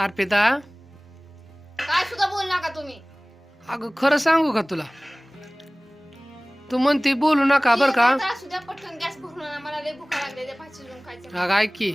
अर्पिता? काय सुद्धा बोल नका तुम्ही. अगं खरं सांगू का तुला? तू म्हणते बोलू नका बरं का? आता असू द्या पटकन गॅस भरून आणा. मला लय भुका लागले ते भाजी शिजवून खायचं. अगं ऐक की.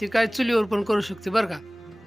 ती काय चुलीवर पण करू शकते बरं का?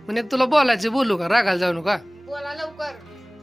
पण एक तुला बोलायचे बोलू का? रागाला जाऊ नका. बोला लवकर.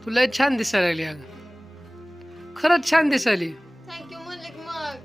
तुला छान दिसायला लागली अगं. खरंच छान दिसायली. थँक्यू म्हणले की मग.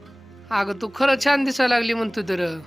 अगं तू खरंच छान दिसायला लागली म्हणतो तर.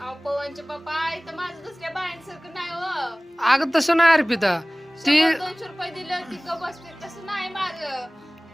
अहो पवनचे पप्पा इथं माझं दुसऱ्या बायांसारखं नाही हो. अगं तसं नाही अर्पिता. ती शंभर दोनशे रुपये दिले ती बसते तसं नाही माझं.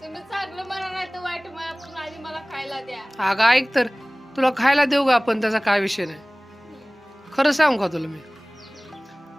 तुम्ही चांगलं नाही तर वाईट पण आधी मला खायला द्या. अगं ऐक तर. तुला खायला देऊ का आपण? त्याचा काय विषय नाही. खरं सांगू का तुला मी?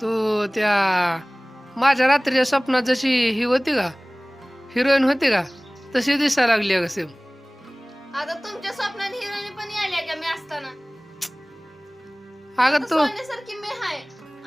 तू त्या माझ्या रात्रीच्या स्वप्नात जशी ही होती का? हिरोईन होती का? तशी दिसायला लागली अगं सेम. आता तुमच्या स्वप्नात हिरोईन पण असताना अगं तू. सोन्यासारखी मी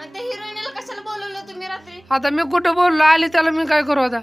आणि त्या हिरोईनला कशाला बोलवलं तुम्ही रात्री? आता मी कुठं बोललो? आली त्याला मी काय करू आता?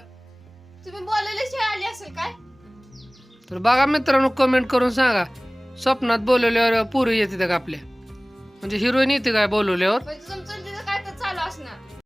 तुम्ही बोलवल्याशिवाय आली असेल काय? तर बघा मित्रांनो कमेंट करून सांगा. स्वप्नात बोलवल्यावर पुरी येते का आपल्या? म्हणजे हिरोईन येते काय बोलवल्यावर? म्हणजे